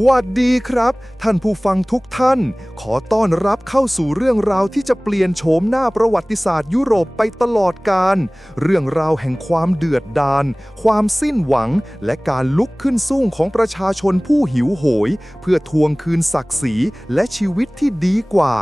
หวัดดีครับ ท่านผู้ฟังทุกท่าน ขอต้อนรับเข้าสู่เรื่องราวที่จะเปลี่ยนโฉมหน้าประวัติศาสตร์ยุโรปไปตลอดกาลเรื่องราวแห่งความเดือดดาล ความสิ้นหวัง และการลุกขึ้นสู้ของประชาชนผู้หิวโหย เพื่อทวงคืนศักดิ์ศรีและชีวิตที่ดีกว่า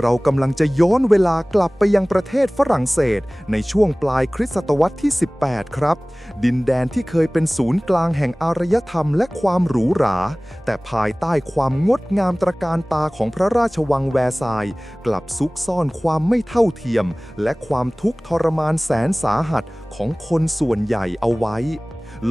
เรากำลังจะย้อนเวลากลับไปยังประเทศฝรั่งเศส ในช่วงปลายคริสตศตวรรษที่ 18 ครับ ดินแดนที่เคยเป็นศูนย์กลางแห่งอารยธรรมและความหรูหรา แต่ภายใต้ความงดงามตระการตาของพระราชวังแวร์ซาย กลับซุกซ่อนความไม่เท่าเทียม และความทุกข์ทรมานแสนสาหัสของคนส่วนใหญ่เอาไว้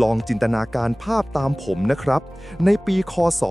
ลองจินตนาการภาพตามผมนะครับ ในปีคศ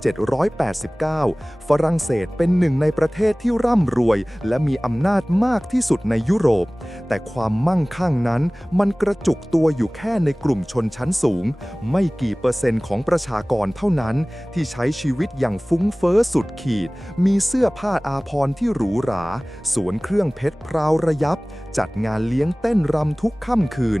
1789 ฝรั่งเศสเป็นหนึ่งในประเทศที่ร่ำรวย และมีอำนาจมากที่สุดในยุโรป แต่ความมั่งคั่งนั้นมันกระจุกตัวอยู่แค่ในกลุ่มชนชั้นสูง ไม่กี่เปอร์เซ็นต์ของประชากรเท่านั้น ที่ใช้ชีวิตอย่างฟุ้งเฟ้อสุดขีด มีเสื้อผ้าอาภรณ์ที่หรูหรา สวนเครื่องเพชรพราวระยับ จัดงานเลี้ยงเต้นรำทุกค่ำคืน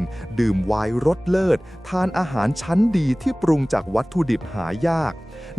ดื่มไวน์รสเลิศทานอาหารชั้นดีที่ปรุงจากวัตถุดิบหายาก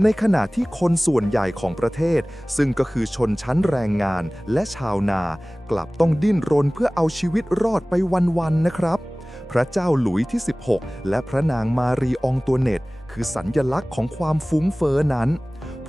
ในขณะที่คนส่วนใหญ่ของประเทศ ซึ่งก็คือชนชั้นแรงงานและชาวนา กลับต้องดิ้นรนเพื่อเอาชีวิตรอดไปวัน ๆ นะครับพระเจ้าหลุยที่ 16 และพระนางมารีองตัวเนต คือสัญญลักษณ์ของความฟุ้งเฟ้อนั้น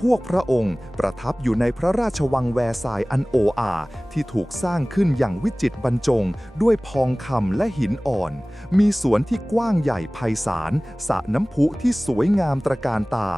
พวกพระองค์ประทับอยู่ในพระราชวังแวร์ซายอันโออาที่ถูกสร้างขึ้นอย่างวิจิตรบรรจง ด้วยพองคำและหินอ่อน มีสวนที่กว้างใหญ่ไพศาลสระน้ำพุที่สวยงามตระการตา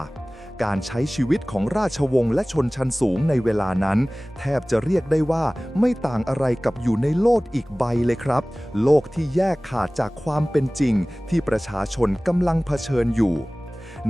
การใช้ชีวิตของราชวงศ์และชนชั้นสูงในเวลานั้น แทบจะเรียกได้ว่าไม่ต่างอะไรกับอยู่ในโลกอีกใบเลยครับ โลกที่แยกขาดจากความเป็นจริงที่ประชาชนกำลังเผชิญอยู่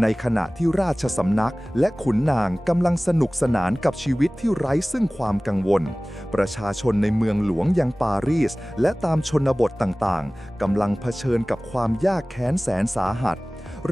ในขณะที่ราชสำนักและขุนนางกำลังสนุกสนานกับชีวิตที่ไร้ซึ่งความกังวล ประชาชนในเมืองหลวงอย่างปารีส และตามชนบทต่างๆกำลังเผชิญกับความยากแค้นแสนสาหัส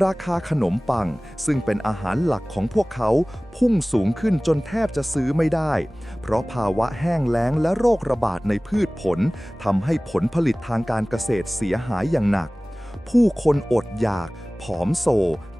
ราคาขนมปัง ซึ่งเป็นอาหารหลักของพวกเขา พุ่งสูงขึ้นจนแทบจะซื้อไม่ได้ เพราะภาวะแห้งแล้งและโรคระบาดในพืชผลทำให้ผลผลิตทางการเกษตรเสียหายอย่างหนักผู้คนอดอยาก ผอมโซ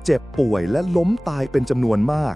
เจ็บป่วยและล้มตายเป็นจำนวนมาก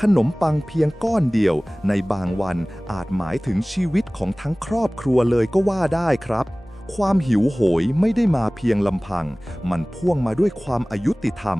ขนมปังเพียงก้อนเดียว ในบางวันอาจหมายถึงชีวิตของทั้งครอบครัวเลยก็ว่าได้ครับ ความหิวโหยไม่ได้มาเพียงลำพัง มันพ่วงมาด้วยความอายุติธรรม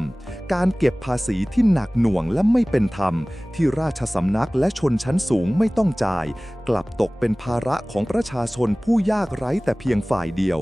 การเก็บภาษีที่หนักหน่วงและไม่เป็นธรรม ที่ราชสำนักและชนชั้นสูงไม่ต้องจ่าย กลับตกเป็นภาระของประชาชนผู้ยากไร้แต่เพียงฝ่ายเดียว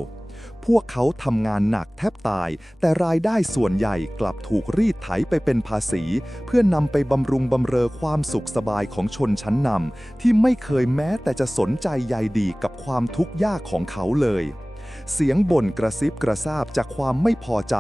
พวกเขาทำงานหนักแทบตาย แต่รายได้ส่วนใหญ่กลับถูกรีดไถไปเป็นภาษี เพื่อนำไปบำรุงบำเรอความสุขสบายของชนชั้นนำที่ไม่เคยแม้แต่จะสนใจใยดีกับความทุกข์ยากของเขาเลยเสียงบ่นกระซิบกระซาบจากความไม่พอใจ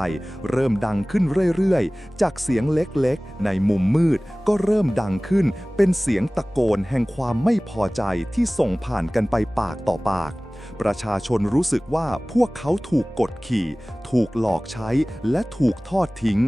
เริ่มดังขึ้นเรื่อยๆ จากเสียงเล็กๆ ในมุมมืดก็เริ่มดังขึ้น เป็นเสียงตะโกนแห่งความไม่พอใจที่ส่งผ่านกันไปปากต่อปาก ประชาชนรู้สึกว่าพวกเขาถูกกดขี่ ถูกหลอกใช้และถูกทอดทิ้ง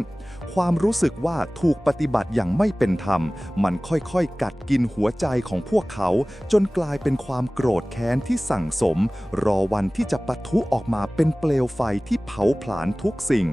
ความรู้สึกว่าถูกปฏิบัติอย่างไม่เป็นธรรม มันค่อยๆ กัดกินหัวใจของพวกเขา จนกลายเป็นความโกรธแค้นที่สั่งสม รอวันที่จะปะทุออกมาเป็นเปลวไฟที่เผาผลาญทุกสิ่ง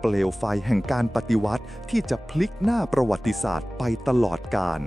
เปลวไฟแห่งการปฏิวัติที่จะพลิกหน้าประวัติศาสตร์ไปตลอดกาล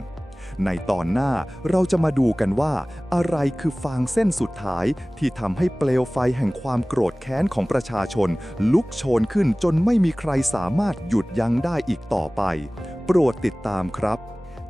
ในตอนหน้าเราจะมาดูกันว่า อะไรคือฟางเส้นสุดท้ายที่ทำให้เปลวไฟแห่งความโกรธแค้นของประชาชน ลุกโชนขึ้นจนไม่มีใครสามารถหยุดยั้งได้อีกต่อไป โปรดติดตามครับ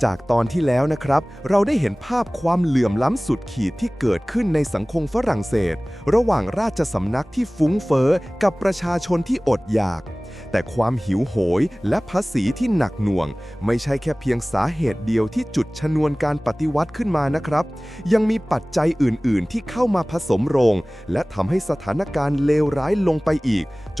จากตอนที่แล้วนะครับ เราได้เห็นภาพความเหลื่อมล้ำสุดขีดที่เกิดขึ้นในสังคมฝรั่งเศส ระหว่างราชสำนักที่ฟุ้งเฟ้อกับประชาชนที่อดอยาก แต่ความหิวโหยและภาษีที่หนักหน่วง ไม่ใช่แค่เพียงสาเหตุเดียวที่จุดชนวนการปฏิวัติขึ้นมานะครับ ยังมีปัจจัยอื่น ๆ ที่เข้ามาผสมโรง และทำให้สถานการณ์เลวร้ายลงไปอีก จ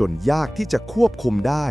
นยากที่จะควบคุมได้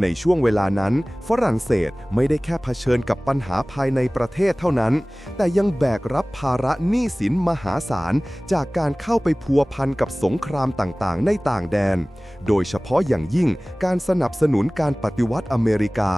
ในช่วงเวลานั้นฝรั่งเศสไม่ได้แค่เผชิญกับปัญหาภายในประเทศเท่านั้น แต่ยังแบกรับภาระหนี้สินมหาศาล จากการเข้าไปพัวพันกับสงครามต่างๆ ในต่างแดน โดยเฉพาะอย่างยิ่งการสนับสนุนการปฏิวัติอเมริกา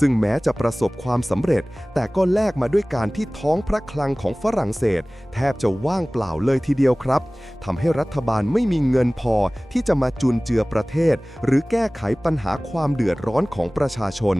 ซึ่งแม้จะประสบความสำเร็จ แต่ก็แลกมาด้วยการที่ท้องพระคลังของฝรั่งเศส แทบจะว่างเปล่าเลยทีเดียวครับทำให้รัฐบาลไม่มีเงินพอที่จะมาจุนเจือประเทศ หรือแก้ไขปัญหาความเดือดร้อนของประชาชน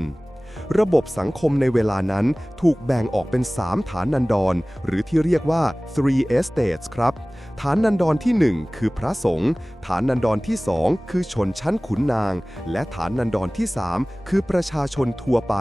ระบบสังคมในเวลานั้นถูกแบ่งออกเป็น 3 ฐานนันดร หรือที่เรียกว่า three estates ครับ ฐานนันดรทีหนึ่1 คือพระสงฆ์ฐานนันดรที่ 2 คือชนชั้นขุนนาง และฐานนันดรที่ 3 คือประชาชนทั่วไป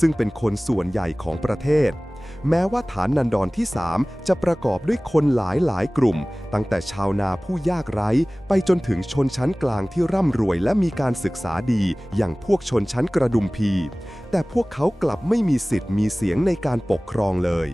ซึ่งเป็นคนส่วนใหญ่ของประเทศ แม้ว่าฐานนันดรที่ 3 จะประกอบด้วยคนหลายหลายกลุ่ม ตั้งแต่ชาวนาผู้ยากไร้ ไปจนถึงชนชั้นกลางที่ร่ำรวยและมีการศึกษาดี อย่างพวกชนชั้นกระดุมพี แต่พวกเขากลับไม่มีสิทธิ์มีเสียงในการปกครองเลย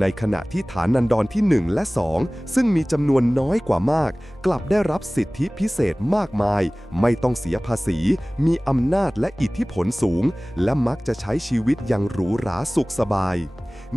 ในขณะที่ฐานนันดรที่ 1 และ 2 ซึ่งมีจำนวนน้อยกว่ามาก กลับได้รับสิทธิพิเศษมากมาย ไม่ต้องเสียภาษี มีอำนาจและอิทธิพลสูง และมักจะใช้ชีวิตอย่างหรูหราสุขสบาย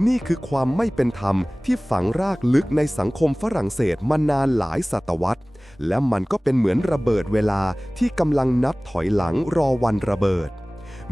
นี่คือความไม่เป็นธรรมที่ฝังรากลึกในสังคมฝรั่งเศสมานานหลายศตวรรษ และมันก็เป็นเหมือนระเบิดเวลาที่กำลังนับถอยหลังรอวันระเบิด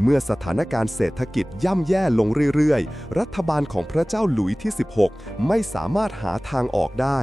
เมื่อสถานการณ์เศรษฐกิจย่ำแย่ลงเรื่อยๆ รัฐบาลของพระเจ้าหลุยที่ 16 ไม่สามารถหาทางออกได้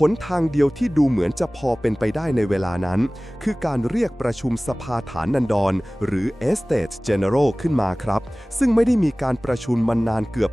หนทางเดียวที่ดูเหมือนจะพอเป็นไปได้ในเวลานั้น คือการเรียกประชุมสภาฐานนันดร หรือ Estate General ขึ้นมาครับ ซึ่งไม่ได้มีการประชุมมานานเกือบ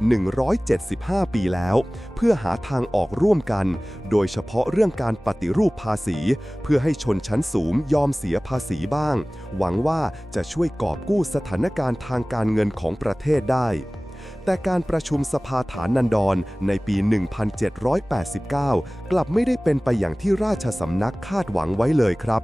175 ปีแล้ว เพื่อหาทางออกร่วมกัน โดยเฉพาะเรื่องการปฏิรูปภาษี เพื่อให้ชนชั้นสูงยอมเสียภาษีบ้าง หวังว่าจะช่วยกอบกู้สถานการณ์ทางการเงินของประเทศได้ แต่การประชุมสภาฐานนันดรในปี 1789 กลับไม่ได้เป็นไปอย่างที่ราชสำนักคาดหวังไว้เลยครับ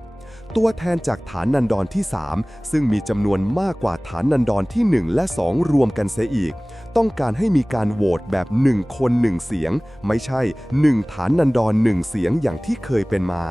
ตัวแทนจากฐานนันดรที่ 3 ซึ่งมีจำนวนมากกว่าฐานนันดรที่ 1 และ 2 รวมกันเสียอีก ต้องการให้มีการโหวตแบบ 1 คน 1 เสียง ไม่ใช่ 1 ฐานนันดร 1 เสียงอย่างที่เคยเป็นมา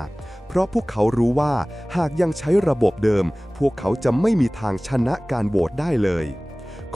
เพราะพวกเขารู้ว่าหากยังใช้ระบบเดิม พวกเขาจะไม่มีทางชนะการโหวตได้เลย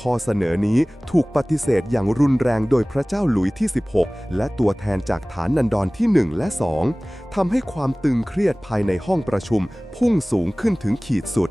ข้อเสนอนี้ถูกปฏิเสธอย่างรุนแรงโดยพระเจ้าหลุยที่ 16 และตัวแทนจากฐานนันดรที่ 1 และ 2ทำให้ความตึงเครียดภายในห้องประชุม พุ่งสูงขึ้นถึงขีดสุด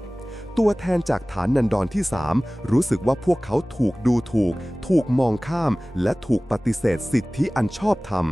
ตัวแทนจากฐานนันดรที่ 3 รู้สึกว่าพวกเขาถูกดูถูก ถูกมองข้าม และถูกปฏิเสธสิทธิอันชอบธรรม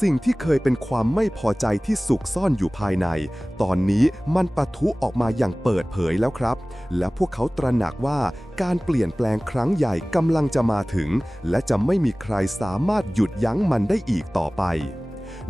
สิ่งที่เคยเป็นความไม่พอใจที่สุกซ่อนอยู่ภายใน ตอนนี้มันปะทุออกมาอย่างเปิดเผยแล้วครับ และพวกเขาตระหนักว่าการเปลี่ยนแปลงครั้งใหญ่กำลังจะมาถึง และจะไม่มีใครสามารถหยุดยั้งมันได้อีกต่อไป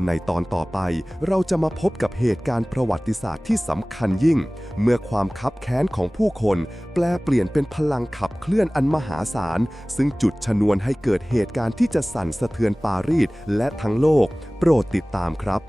ในตอนต่อไปเราจะมาพบกับเหตุการณ์ประวัติศาสตร์ที่สำคัญยิ่ง เมื่อความคับแค้นของผู้คน แปลเปลี่ยนเป็นพลังขับเคลื่อนอันมหาศาล ซึ่งจุดชนวนให้เกิดเหตุการณ์ที่จะสั่นสะเทือนปารีสและทั้งโลก โปรดติดตามครับ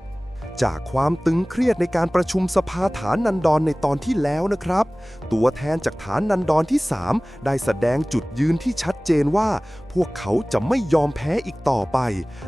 จากความตึงเครียดในการประชุมสภาฐานนันดรในตอนที่แล้วนะครับ ตัวแทนจากฐานนันดรที่ 3 ได้แสดงจุดยืนที่ชัดเจนว่า พวกเขาจะไม่ยอมแพ้อีกต่อไป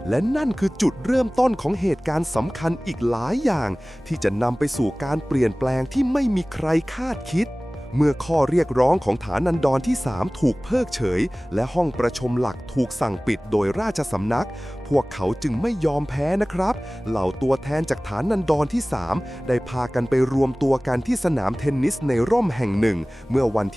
และนั่นคือจุดเริ่มต้นของเหตุการณ์สำคัญอีกหลายอย่าง ที่จะนำไปสู่การเปลี่ยนแปลงที่ไม่มีใครคาดคิด เมื่อข้อเรียกร้องของฐานันดรที่ 3 ถูกเพิกเฉย และห้องประชุมหลักถูกสั่งปิดโดยราชสำนัก พวกเขาจึงไม่ยอมแพ้นะครับ เหล่าตัวแทนจากฐานนันดรที่ 3 ได้พากันไปรวมตัวกันที่สนามเทนนิสในร่มแห่งหนึ่ง เมื่อวัน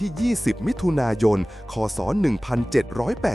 ที่ 20 มิถุนายน คศ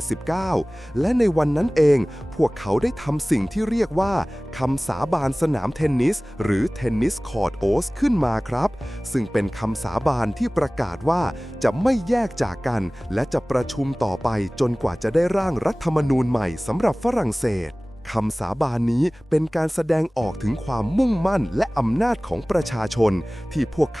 1789 และในวันนั้นเอง พวกเขาได้ทำสิ่งที่เรียกว่าคำสาบานสนามเทนนิส หรือเทนนิสคอร์ดโอสขึ้นมาครับ ซึ่งเป็นคำสาบานที่ประกาศว่าจะไม่แยกจากกัน และจะประชุมต่อไปจนกว่าจะได้ร่างรัฐธรรมนูญใหม่สำหรับฝรั่งเศส คำสาบานนี้เป็นการแสดงออกถึงความมุ่งมั่นและอำนาจของประชาชน ที่พวกเ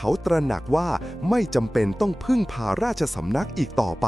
ขาตระหนักว่าไม่จำเป็นต้องพึ่งพาราชสำนักอีกต่อไป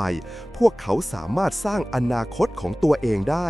พวกเขาสามารถสร้างอนาคตของตัวเองได้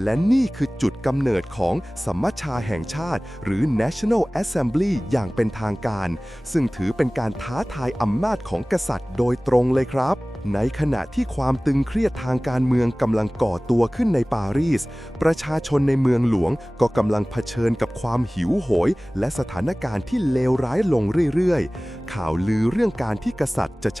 และนี่คือจุดกำเนิดของสมัชชาแห่งชาติ หรือ National Assembly อย่างเป็นทางการ ซึ่งถือเป็นการท้าทายอำนาจของกษัตริย์โดยตรงเลยครับ ในขณะที่ความตึงเครียดทางการเมืองกำลังก่อตัวขึ้นในปารีส ประชาชนในเมืองหลวงก็กำลังเผชิญกับความหิวโหย และสถานการณ์ที่เลวร้ายลงเรื่อยๆ ข่าวลือเรื่องการที่กษัตริย์จะใ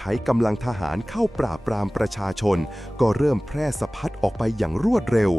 ช้กำลังทหารเข้าปราบปรามประชาชน ก็เริ่มแพร่สะพัดออกไปอย่างรวดเร็ว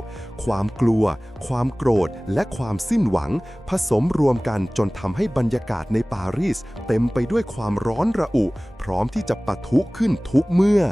ความกลัว ความโกรธ และความสิ้นหวัง ผสมรวมกันจนทำให้บรรยากาศในปารีส เต็มไปด้วยความร้อนระอุ พร้อมที่จะปะทุขึ้นทุกเมื่อ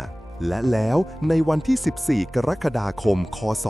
และแล้วในวันที่ 14 กรกฎาคม คศ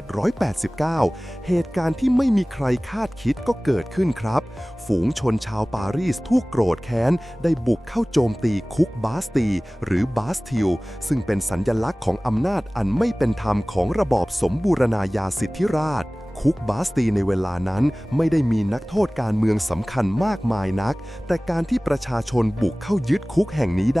1789 เหตุการณ์ที่ไม่มีใครคาดคิดก็เกิดขึ้นครับ ฝูงชนชาวปารีสทุกโกรธแค้น ได้บุกเข้าโจมตีคุกบาสตี หรือบาสติล ซึ่งเป็นสัญญลักษณ์ของอำนาจอันไม่เป็นธรรมของระบอบสมบูรณาญาสิทธิราชย์ คุกบาสตีในเวลานั้นไม่ได้มีนักโทษการเมืองสำคัญมากมายนัก แต่การที่ประชาชนบุกเข้ายึดคุกแห่งนี้ไ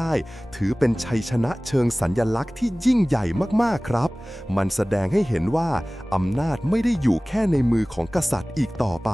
ด้ ถือเป็นชัยชนะเชิงสัญญลักษณ์ที่ยิ่งใหญ่มากๆครับ มันแสดงให้เห็นว่าอำนาจไม่ได้อยู่แค่ในมือของกษัตริย์อีกต่อไป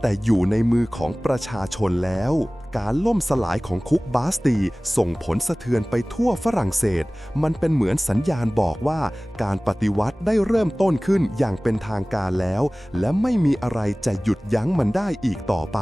แต่อยู่ในมือของประชาชนแล้ว การล่มสลายของคุกบาสตี ส่งผลสะเทือนไปทั่วฝรั่งเศส มันเป็นเหมือนสัญญาณบอกว่า การปฏิวัติได้เริ่มต้นขึ้นอย่างเป็นทางการแล้ว และไม่มีอะไรจะหยุดยั้งมันได้อีกต่อไป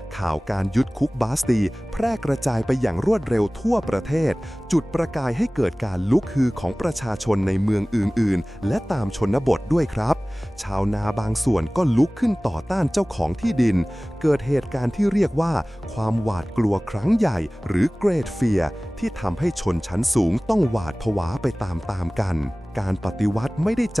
ข่าวการยึดคุกบาสตี แพร่กระจายไปอย่างรวดเร็วทั่วประเทศ จุดประกายให้เกิดการลุกฮือของประชาชนในเมืองอื่น ๆ และตามชนบทด้วยครับ ชาวนาบางส่วนก็ลุกขึ้นต่อต้านเจ้าของที่ดิน เกิดเหตุการณ์ที่เรียกว่าความหวาดกลัวครั้งใหญ่หรือเกรดเฟียที่ทำให้ชนชั้นสูงต้องหวาดผวาไปตามๆกัน การปฏิวัติไม่ได้จ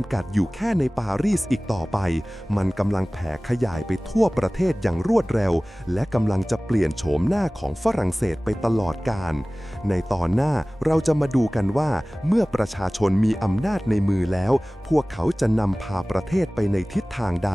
ำกัดอยู่แค่ในปารีสอีกต่อไป มันกำลังแผ่ขยายไปทั่วประเทศอย่างรวดเร็ว และกำลังจะเปลี่ยนโฉมหน้าของฝรั่งเศสไปตลอดกาลในตอนหน้าเราจะมาดูกันว่า เมื่อประชาชนมีอำนาจในมือแล้ว พวกเขาจะนำพาประเทศไปในทิศทางใด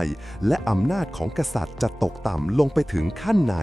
และอำนาจของกษัตริย์จะตกต่ำลงไปถึงขั้นไหน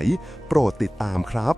โปรดติดตามครับ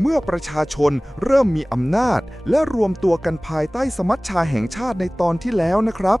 เมื่อประชาชนเริ่มมีอำนาจ และรวมตัวกันภายใต้สมัชชาแห่งชาติในตอนที่แล้วนะครับ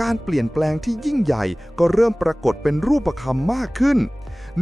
การเปลี่ยนแปลงที่ยิ่งใหญ่ก็เริ่มปรากฏเป็นรูปคำมากขึ้น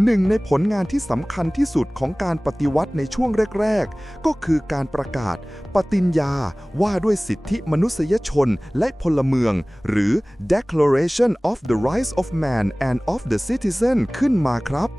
หนึ่งในผลงานที่สำคัญที่สุดของการปฏิวัติในช่วงแรก ๆ ก็คือการประกาศ ปฏิญญาว่าด้วยสิทธิมนุษยชนและพลเมือง หรือ Declaration of the Rights of Man and of the Citizen ขึ้นมาครับ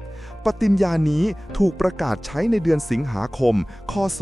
ปฏิญญานี้ถูกประกาศใช้ในเดือนสิงหาคม คศ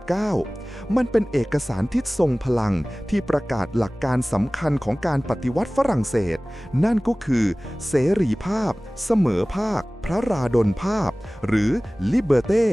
1789 มันเป็นเอกสารที่ทรงพลังที่ประกาศหลักการสำคัญของการปฏิวัติฝรั่งเศส นั่นก็คือ เสรีภาพ เสมอภาค พระราดลภาพ หรือ Liberté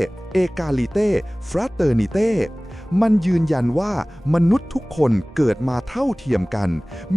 Égalité Fraternité มันยืนยันว่ามนุษย์ทุกคนเกิดมาเท่าเทียมกัน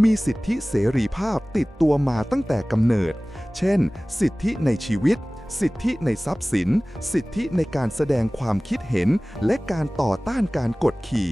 มีสิทธิเสรีภาพติดตัวมาตั้งแต่กำเนิด เช่น สิทธิในชีวิต สิทธิในทรัพย์สิน สิทธิในการแสดงความคิดเห็น และการต่อต้านการกดขี่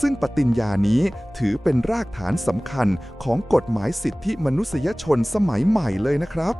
ซึ่งปฏิญญานี้ถือเป็นรากฐานสำคัญของกฎหมายสิทธิมนุษยชนสมัยใหม่เลยนะครับ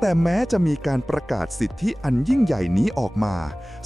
แต่แม้จะมีการประกาศสิทธิอันยิ่งใหญ่นี้ออกมา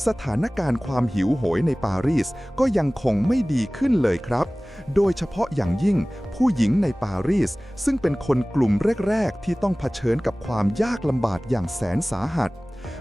สถานการณ์ความหิวโหยในปารีสก็ยังคงไม่ดีขึ้นเลยครับ โดยเฉพาะอย่างยิ่งผู้หญิงในปารีส ซึ่งเป็นคนกลุ่มแรก ๆ ที่ต้องเผชิญกับความยากลำบากอย่างแสนสาหัส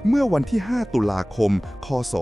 เมื่อวันที่ 5 ตุลาคม คศ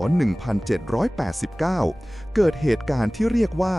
1789 เกิดเหตุการณ์ที่เรียกว่า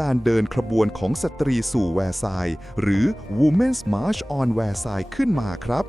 การเดินขบวนของสตรีสู่แวร์ซายหรือ Women's March on Versailles ขึ้นมาครับ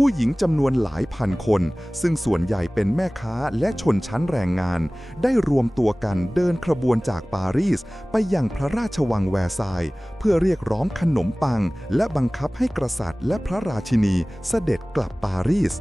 ผู้หญิงจำนวนหลายพันคน ซึ่งส่วนใหญ่เป็นแม่ค้าและชนชั้นแรงงาน ได้รวมตัวกันเดินขบวนจากปารีส ไปยังพระราชวังแวร์ซายเพื่อเรียกร้องขนมปัง และบังคับให้กษัตริย์และพระราชินีเสด็จกลับปารีส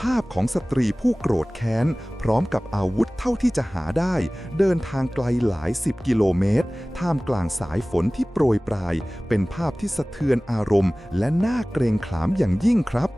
ภาพของสตรีผู้โกรธแค้น พร้อมกับอาวุธเท่าที่จะหาได้ เดินทางไกลหลายสิบกิโลเมตร ท่ามกลางสายฝนที่โปรยปลาย เป็นภาพที่สะเทือนอารมณ์ และน่าเกรงขามอย่างยิ่งครับ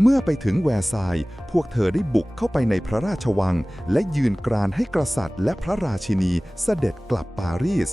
เมื่อไปถึงแวร์ซาย พวกเธอได้บุกเข้าไปในพระราชวัง และยืนกรานให้กษัตริย์ และพระราชินีเสด็จกลับปารีส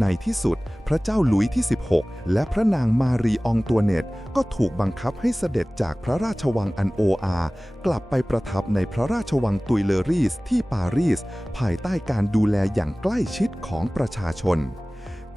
ในที่สุด พระเจ้าหลุยที่ 16 และพระนางมารีองตัวเนตก็ถูกบังคับให้เสด็จจากพระราชวังอันโออา กลับไปประทับในพระราชวังตุยเลอรีสที่ปารีส ภายใต้การดูแลอย่างใกล้ชิดของประชาชน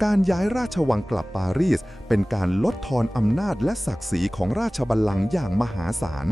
การย้ายราชวังกลับปารีส เป็นการลดทอนอำนาจและศักดิ์ศรีของราชบัลลังก์อย่างมหาศาล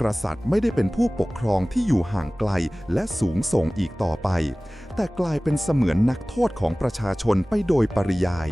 กษัตริย์ไม่ได้เป็นผู้ปกครองที่อยู่ห่างไกลและสูงส่งอีกต่อไป แต่กลายเป็นเสมือนนักโทษของประชาชนไปโดยปริยาย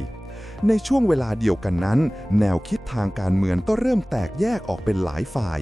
ในช่วงเวลาเดียวกันนั้น แนวคิดทางการเมืองก็เริ่มแตกแยกออกเป็นหลายฝ่าย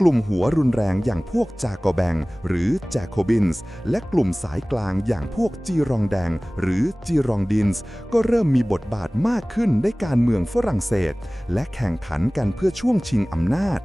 กลุ่มหัวรุนแรงอย่างพวกจากอแบง หรือแจโคบินส์และกลุ่มสายกลางอย่างพวกจีรองแดง หรือจีรองดินส์ก็เริ่มมีบทบาทมากขึ้นในการเมืองฝรั่งเศส และแข่งขันกันเพื่อช่วงชิงอำนาจ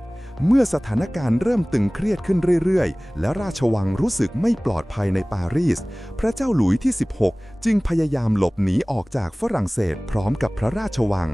เมื่อสถานการณ์เริ่มตึงเครียดขึ้นเรื่อยๆ และราชวังรู้สึกไม่ปลอดภัยในปารีส พระเจ้าหลุยที่ 16 จึงพยายามหลบหนีออกจากฝรั่งเศสพร้อมกับพระราชวัง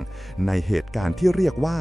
ในเหตุการณ์ที่เรียกว่า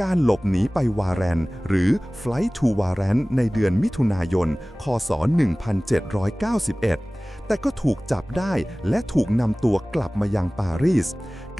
การหลบหนีไปวาแรน หรือ Flight to วาแรนในเดือนมิถุนายน คศ 1791 แต่ก็ถูกจับได้และถูกนำตัวกลับมายังปารีส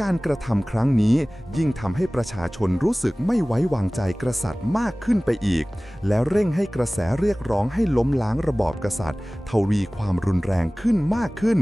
การกระทำครั้งนี้ยิ่งทำให้ประชาชนรู้สึกไม่ไว้วางใจกษัตริย์มากขึ้นไปอีก และเร่งให้กระแสเรียกร้องให้ล้มล้างระบอบกษัตริย์ ทวีความรุนแรงขึ้นมากขึ้น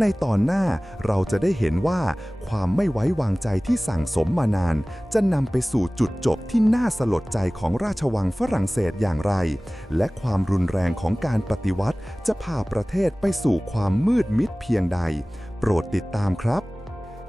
ในตอนหน้าเราจะได้เห็นว่าความไม่ไว้วางใจที่สั่งสมมานาน จะนำไปสู่จุดจบที่น่าสลดใจของราชวังฝรั่งเศสอย่างไร และความรุนแรงของการปฏิวัติ จะพาประเทศไปสู่ความมืดมิดเพียงใด โปรดติดตามครับ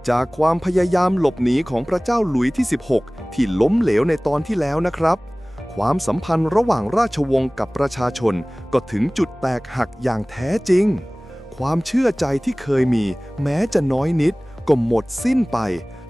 จากความพยายามหลบหนีของพระเจ้าหลุยส์ที่ 16 ที่ล้มเหลวในตอนที่แล้วนะครับ ความสัมพันธ์ระหว่างราชวงศ์กับประชาชนก็ถึงจุดแตกหักอย่างแท้จริง ความเชื่อใจที่เคยมี แม้จะน้อยนิดก็หมดสิ้นไป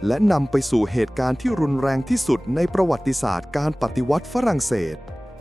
และนำไปสู่เหตุการณ์ที่รุนแรงที่สุดในประวัติศาสตร์การปฏิวัติฝรั่งเศส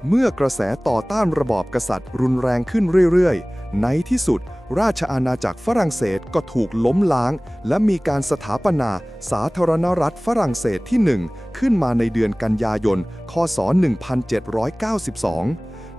เมื่อกระแสต่อต้านระบอบกษัตริย์รุนแรงขึ้นเรื่อยๆ ในที่สุด ราชอาณาจักรฝรั่งเศสก็ถูกล้มล้าง และมีการสถาปนาสาธารณรัฐฝรั่งเศสที่ 1 ขึ้นมาในเดือนกันยายน คศ 1792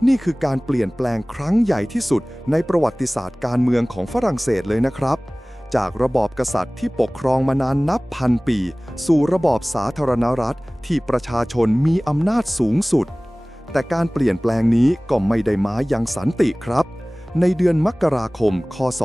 นี่คือการเปลี่ยนแปลงครั้งใหญ่ที่สุดในประวัติศาสตร์การเมืองของฝรั่งเศสเลยนะครับ จากระบอบกษัตริย์ที่ปกครองมานานนับพันปี สู่ระบอบสาธารณรัฐที่ประชาชนมีอำนาจสูงสุด แต่การเปลี่ยนแปลงนี้ก็ไม่ได้มาอย่างสันติครับ ในเดือนมกราคม คศ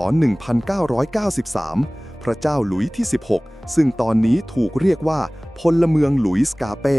1993พระเจ้าหลุยส์ที่ 16 ซึ่งตอนนี้ถูกเรียกว่าพลเมืองหลุยส์กาเป้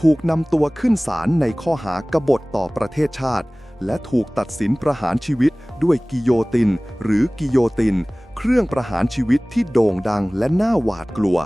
ถูกนำตัวขึ้นศาลในข้อหากบฏต่อประเทศชาติ และถูกตัดสินประหารชีวิตด้วยกิโยติน หรือกิโยติน เครื่องประหารชีวิตที่โด่งดังและน่าหวาดกลัว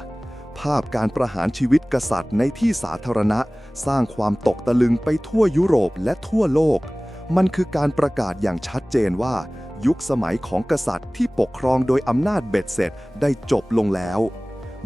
ภาพการประหารชีวิตกษัตริย์ในที่สาธารณะ สร้างความตกตะลึงไปทั่วยุโรปและทั่วโลก มันคือการประกาศอย่างชัดเจนว่า ยุคสมัยของกษัตริย์ที่ปกครองโดยอำนาจเบ็ดเสร็จได้จบลงแล้ว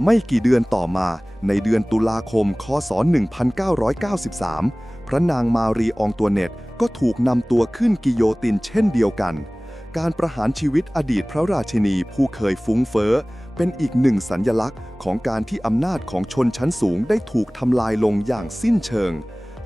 ไม่กี่เดือนต่อมาในเดือนตุลาคม คศ 1993 พระนางมารีอองตัวเน็ตก็ถูกนำตัวขึ้นกิโยตินเช่นเดียวกัน การประหารชีวิตอดีตพระราชินีผู้เคยฟุ้งเฟ้อ เป็นอีกหนึ่งสัญญลักษณ์ของการที่อำนาจของชนชั้นสูงได้ถูกทำลายลงอย่างสิ้นเชิง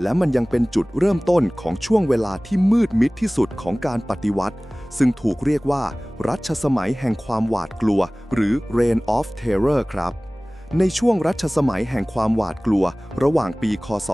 และมันยังเป็นจุดเริ่มต้นของช่วงเวลาที่มืดมิดที่สุดของการปฏิวัติ ซึ่งถูกเรียกว่า รัชสมัยแห่งความหวาดกลัว หรือ Reign of Terror ครับในช่วงรัชสมัยแห่งความหวาดกลัว ระหว่างปี คศ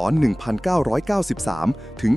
1993 ถึง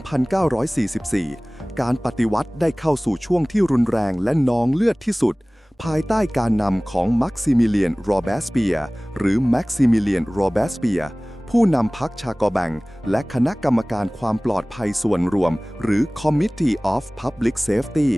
1944 การปฏิวัติได้เข้าสู่ช่วงที่รุนแรงและนองเลือดที่สุด ภายใต้การนำของมักซิมิเลียน โรเบสเปียร์ หรือแม็กซิมิเลียน โรเบสเปียร์ ผู้นำพรรคชากอแบง และคณะกรรมการความปลอดภัยส่วนรวม หรือ Committee of Public Safety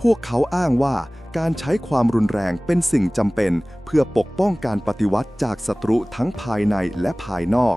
พวกเขาอ้างว่าการใช้ความรุนแรงเป็นสิ่งจำเป็น เพื่อปกป้องการปฏิวัติจากศัตรูทั้งภายในและภายนอก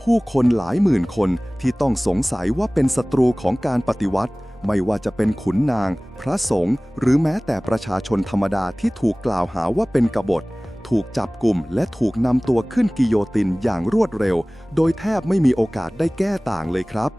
ผู้คนหลายหมื่นคนที่ต้องสงสัยว่าเป็นศัตรูของการปฏิวัติ ไม่ว่าจะเป็นขุนนาง พระสงฆ์หรือแม้แต่ประชาชนธรรมดาที่ถูกกล่าวหาว่าเป็นกบฏ ถูกจับกลุ่มและถูกนำตัวขึ้นกิโยตินอย่างรวดเร็ว โดยแทบไม่มีโอกาสได้แก้ต่างเลยครับ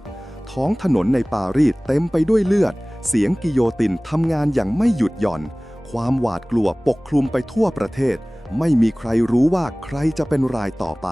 ท้องถนนในปารีสเต็มไปด้วยเลือด เสียงกิโยตินทำงานอย่างไม่หยุดหย่อน ความหวาดกลัวปกคลุมไปทั่วประเทศ ไม่มีใครรู้ว่าใครจะเป็นรายต่อไป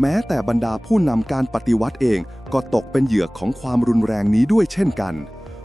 แม้แต่บรรดาผู้นำการปฏิวัติเองก็ตกเป็นเหยื่อของความรุนแรงนี้ด้วยเช่นกัน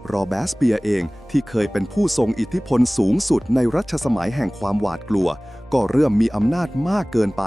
โรแบสเปียเองที่เคยเป็นผู้ทรงอิทธิพลสูงสุดในรัชสมัยแห่งความหวาดกลัว ก็เริ่มมีอำนาจมากเกินไป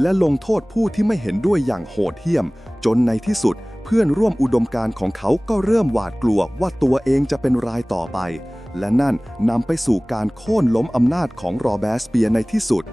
และลงโทษผู้ที่ไม่เห็นด้วยอย่างโหดเหี้ยม จนในที่สุด เพื่อนร่วมอุดมการณ์ของเขาก็เริ่มหวาดกลัวว่าตัวเองจะเป็นรายต่อไป และนั่นนำไปสู่การโค่นล้มอำนาจของโรแบสเปียในที่สุด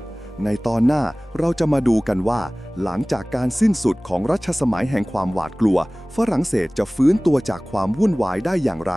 ในตอนหน้าเราจะมาดูกันว่า หลังจากการสิ้นสุดของรัชสมัยแห่งความหวาดกลัว ฝรั่งเศสจะฟื้นตัวจากความวุ่นวายได้อย่างไร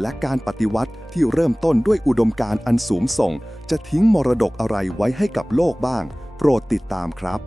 และการปฏิวัติที่เริ่มต้นด้วยอุดมการณ์อันสูงส่ง จะทิ้งมรดกอะไรไว้ให้กับโลกบ้าง โปรดติดตามครับ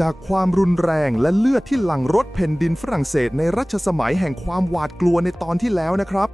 จากความรุนแรงและเลือดที่หลั่งรถแผ่นดินฝรั่งเศสในรัชสมัยแห่งความหวาดกลัวในตอนที่แล้วนะครับ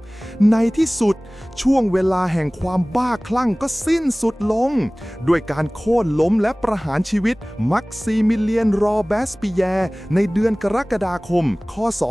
ในที่สุดช่วงเวลาแห่งความบ้าคลั่งก็สิ้นสุดลง ด้วยการโค่นล้มและประหารชีวิตมักซีมิเลียนรอแบสปิแยในเดือนกรกฎาคม คศ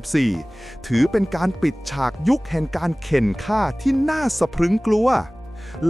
1794 ถือเป็นการปิดฉากยุคแห่งการเข็นฆ่าที่น่าสะพรึงกลัว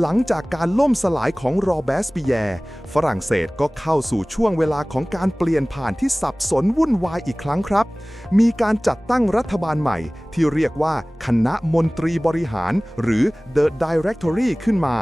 หลังจากการล่มสลายของรอแบสปิแยร์ฝรั่งเศสก็เข้าสู่ช่วงเวลาของการเปลี่ยนผ่านที่สับสนวุ่นวายอีกครั้งครับ มีการจัดตั้งรัฐบาลใหม่ ที่เรียกว่าคณะมนตรีบริหาร หรือ The Directory ขึ้นมา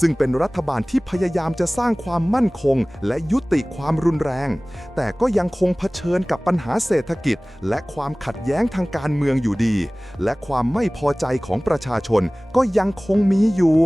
ซึ่งเป็นรัฐบาลที่พยายามจะสร้างความมั่นคง และยุติความรุนแรง แต่ก็ยังคงเผชิญกับปัญหาเศรษฐกิจ และความขัดแย้งทางการเมืองอยู่ดี และความไม่พอใจของประชาชนก็ยังคงมีอยู่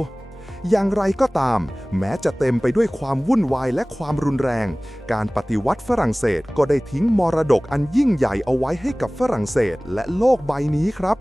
อย่างไรก็ตาม แม้จะเต็มไปด้วยความวุ่นวายและความรุนแรง การปฏิวัติฝรั่งเศสก็ได้ทิ้งมรดกอันยิ่งใหญ่เอาไว้ให้กับฝรั่งเศสและโลกใบนี้ครับ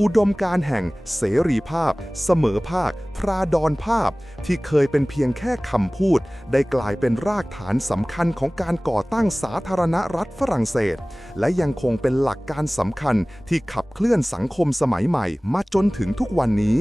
อุดมการแห่งเสรีภาพ เสมอภาค พราดอนภาพ ที่เคยเป็นเพียงแค่คำพูด ได้กลายเป็นรากฐานสำคัญของการก่อตั้งสาธารณรัฐฝรั่งเศส และยังคงเป็นหลักการสำคัญที่ขับเคลื่อนสังคมสมัยใหม่มาจนถึงทุกวันนี้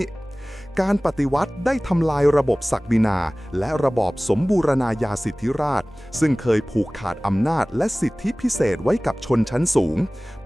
การปฏิวัติได้ทำลายระบบศักดินา และระบอบสมบูรณาญาสิทธิราช ซึ่งเคยผูกขาดอำนาจและสิทธิพิเศษไว้กับชนชั้นสูง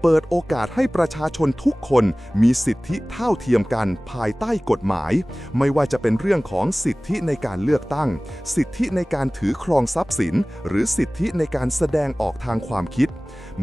เปิดโอกาสให้ประชาชนทุกคนมีสิทธิเท่าเทียมกันภายใต้กฎหมาย ไม่ว่าจะเป็นเรื่องของสิทธิในการเลือกตั้ง สิทธิในการถือครองทรัพย์สิน หรือสิทธิในการแสดงออกทางความคิด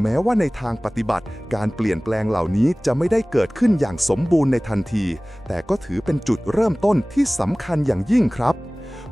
แม้ว่าในทางปฏิบัติ การเปลี่ยนแปลงเหล่านี้จะไม่ได้เกิดขึ้นอย่างสมบูรณ์ในทันที แต่ก็ถือเป็นจุดเริ่มต้นที่สำคัญอย่างยิ่งครับ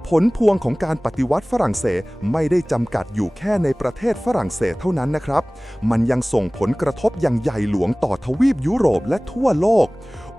ผลพวงของการปฏิวัติฝรั่งเศสไม่ได้จำกัดอยู่แค่ในประเทศฝรั่งเศสเท่านั้นนะครับ มันยังส่งผลกระทบอย่างใหญ่หลวงต่อทวีปยุโรปและทั่วโลก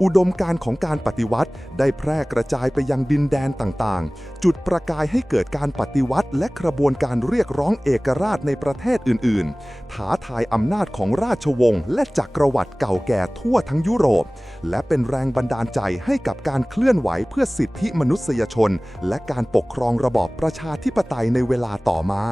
อุดมการของการปฏิวัติได้แพร่กระจายไปยังดินแดนต่างๆ จุดประกายให้เกิดการปฏิวัติ และกระบวนการเรียกร้องเอกราชในประเทศอื่นๆ ท้าทายอำนาจของราชวงศ์และจักรวรรดิเก่าแก่ทั่วทั้งยุโรป และเป็นแรงบันดาลใจให้กับการเคลื่อนไหวเพื่อสิทธิมนุษยชน และการปกครองระบอบประชาธิปไตยในเวลาต่อมา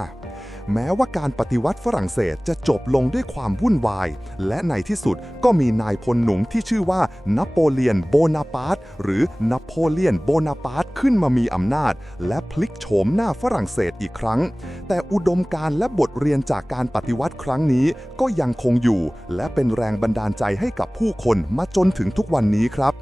แม้ว่าการปฏิวัติฝรั่งเศสจะจบลงด้วยความวุ่นวาย และในที่สุดก็มีนายพลหนุ่มที่ชื่อว่านโปเลียนโบนาปาร์ตหรือนโปเลียนโบนาปาร์ตขึ้นมามีอำนาจ และพลิกโฉมหน้าฝรั่งเศสอีกครั้ง แต่อุดมการณ์และบทเรียนจากการปฏิวัติครั้งนี้ก็ยังคงอยู่ และเป็นแรงบันดาลใจให้กับผู้คนมาจนถึงทุกวันนี้ครับ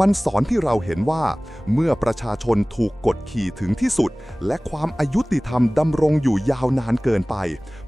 มันสอนที่เราเห็นว่า เมื่อประชาชนถูกกดขี่ถึงที่สุด และความอายุติธรรมดำรงอยู่ยาวนานเกินไป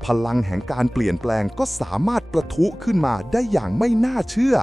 พลังแห่งการเปลี่ยนแปลงก็สามารถประทุขึ้นมาได้อย่างไม่น่าเชื่อ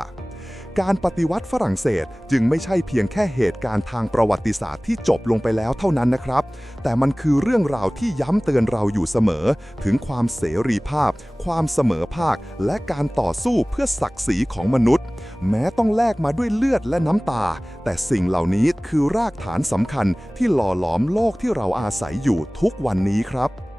การปฏิวัติฝรั่งเศสจึงไม่ใช่เพียงแค่เหตุการณ์ทางประวัติศาสตร์ที่จบลงไปแล้วเท่านั้นนะครับ แต่มันคือเรื่องราวที่ย้ำเตือนเราอยู่เสมอ ถึงความเสรีภาพ ความเสมอภาค และการต่อสู้เพื่อศักดิ์ศรีของมนุษย์ แม้ต้องแลกมาด้วยเลือดและน้ำตา แต่สิ่งเหล่านี้คือรากฐานสำคัญที่หล่อหลอมโลกที่เราอาศัยอยู่ทุกวันนี้ครับ